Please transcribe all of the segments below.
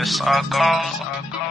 it's all gone,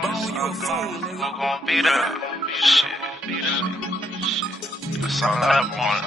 who gon' be there? Shit. That's all I want,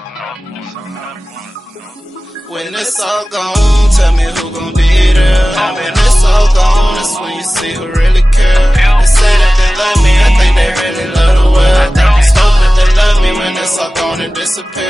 When it's all gone, tell me who gon' be there. When it's all gone, that's when you see who really care. They say that they love me, I think they really love the world. They spoke that they love me when it's all gone and disappear.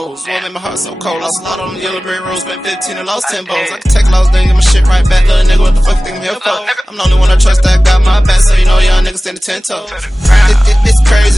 Foes. What made my heart so cold? I slid on the yellow brick road, spent 15 and lost 10 bows. I can take loss, then get my shit right back. Little nigga, what the fuck you think I'm here for? I'm the only one I trust that got my back, so you know young niggas stand ten toes. It, it, it's crazy,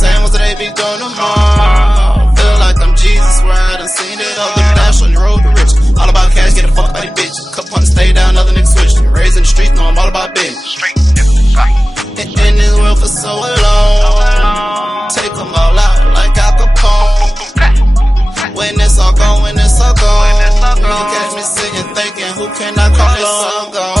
can I call? When it's all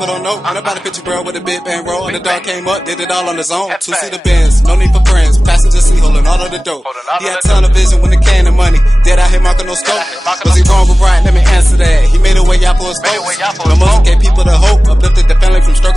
people don't know. When about a picture girl with a big bang roll, and the dog came up, did it all on his own. Two seater Benz, no need for friends, passenger seat holding all of the dope. He had ton of vision when it came to money. Dead out here marking no scope. Was he wrong or right? Let me answer that. He made a way out for his folks. No music gave people the hope, uplifted the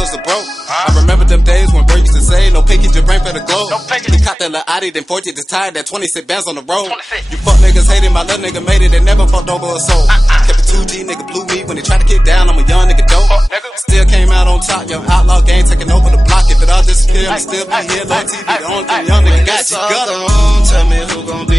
family from struggles to broke. I remember them days when bro used to say, no pinky, your brain for the globe. He caught that little Audi, then 40 just tired, that 26 bands on the road. You fuck niggas hated, my little nigga made it, and never fucked over a soul. Kept it 2G, nigga blew me when they tried to kick down. I'm a young nigga dope. nigga Still came out on top, young outlaw gang taking over the block. If it all disappear, I'll still be here on TV. The only thing young nigga got it's you all got it. gone, tell me who gon' be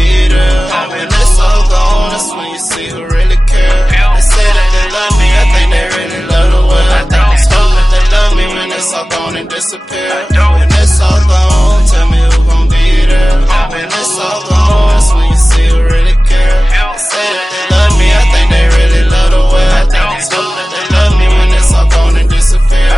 disappear. When it's all gone, tell me who gon' be there. When it's all gone, that's when you see who really care. They say that they love me, I think they really love the world. They spoke that they love me when it's all gone and disappear.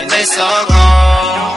And it's all gone.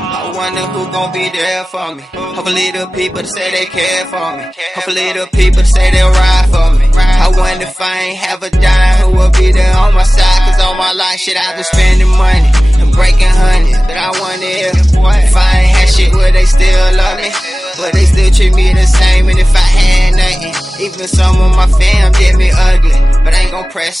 I wonder who gon' be there for me. Hopefully the people that say they care for me. Hopefully the people that say they'll ride for me. I wonder if I ain't have a dime, who will be there on my side? Cause all my life shit I've been spending money and breaking honey. But I wonder if, if I ain't had shit, would they still love me? But they still treat me the same, and if I had nothing, even some of my fam did me ugly. But I ain't gon' press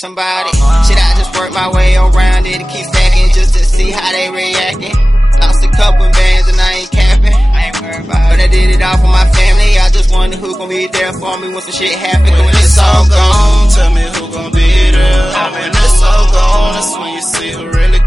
somebody. Shit, I just work my way around it and keep stacking just to see how they reacting. Lost a couple bands and I ain't capping. I ain't worried about But I did it all for my family. I just wonder who gon' be there for me when some shit happen. When When it's all gone, tell me who gon' be there. When it's all gone, that's when you see who really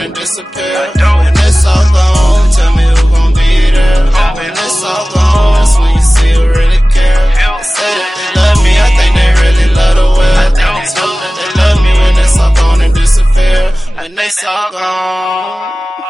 and disappear. When it's all gone, tell me who gon' be there. When it's all gone, that's when you see who really care. They say that they love me, I think they really love the world. Spoke that they love me when it's all gone and disappear. When it's all gone.